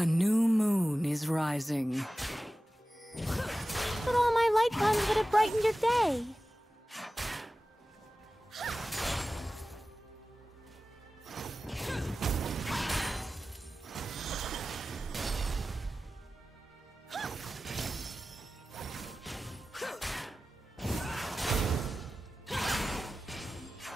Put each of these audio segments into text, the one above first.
A new moon is rising. But all my light guns would have brightened your day.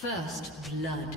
First blood.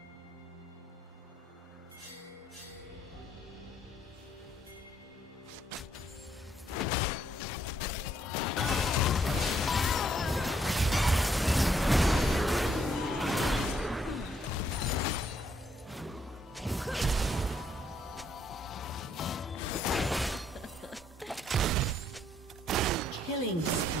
killing spree.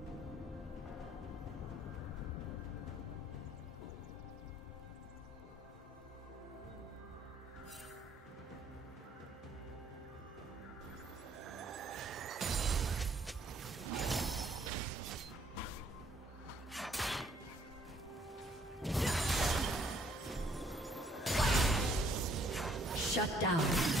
Shut down.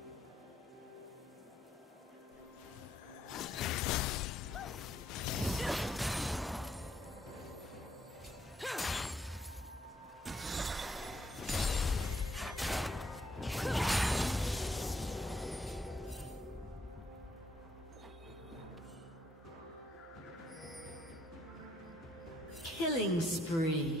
Killing spree.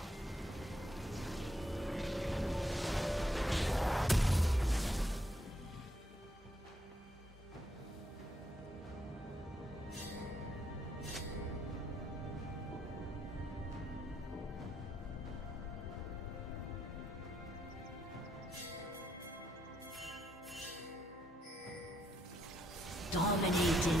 Dominating.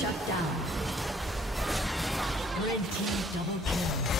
Shut down. Red team double kill.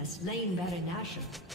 Has slain Baron Nashor.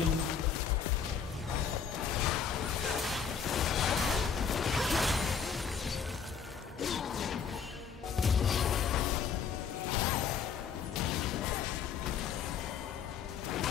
Dominating.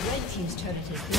Red Team's turret has been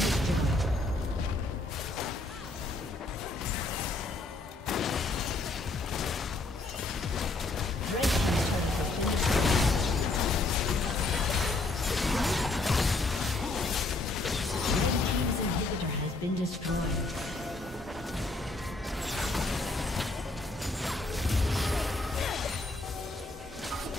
destroyed.